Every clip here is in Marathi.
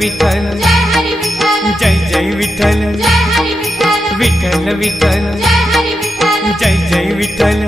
विठल विठल जय जय विठल विठल विठल जय जय विठल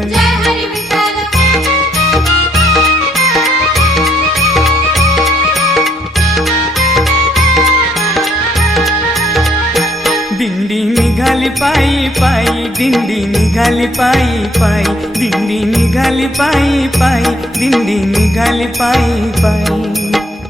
दिंडी निघाली पायी पायी दिंडी निघाल पाई पाई दिंडी निघाल पाई पाई दिंडी निघाल पाई पाई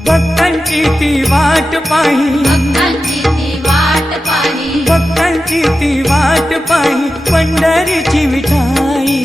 भक्तांची ती वाट पायी भक्तांची ती वाट पाही. भक्तांची ती वाट पायी पंढरीची मिठाई.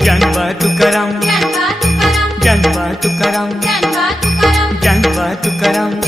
ज्ञानबा तुकाराम. ज्ञानवा तुकाराम. ज्ञानबा तुकाराम. ज्ञानवा तुकाराम.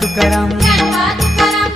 तुकाराम तुकाराम.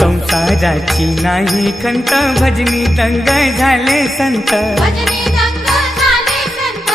संसाराची नाही खंत भजनी दंग झाले संत. भजनी दंग झाले संत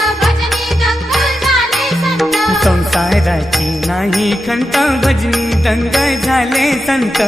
संसाराची नाही खंत भजनी दंग झाले संत.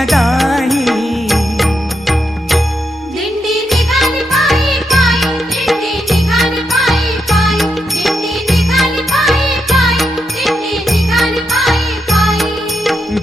सदाही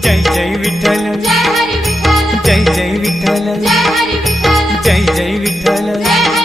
जय जय विठल जय जय विठल जय जय विठल जय जय विठल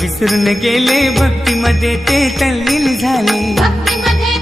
विसरून गेले भक्तीमध्ये ते तल्लीन झाले. भक्तीमध्ये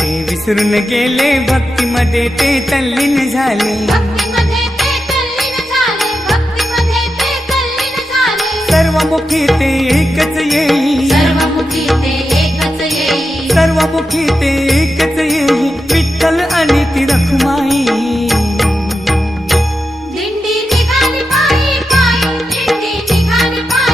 ते विसरून गेले भक्तीमध्ये ते तल्लीन झाले. भक्तीमध्ये ते तल्लीन झाले भक्तीमध्ये ते तल्लीन झाले. सर्वमुखी ते एकच येई. सर्वमुखी ते एकच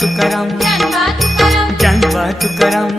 तुकाराम जानवा तुकाराम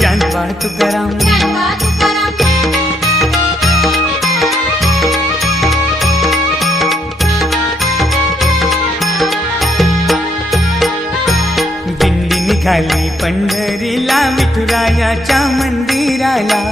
जानवा तुकाराम दिंडी निघाली पंढरीला विठुरायाच्या मंदिराला.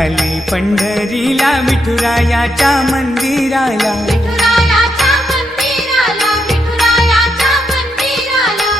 निघाली पंढरीला विठुरायाच्या मंदिराला.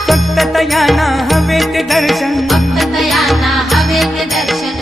फक्त तयाना हवे ते दर्शन.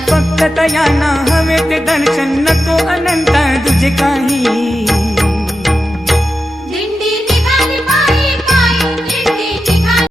फक्त तयाना हवे ते दर्शन. नको अनंत तुझे काही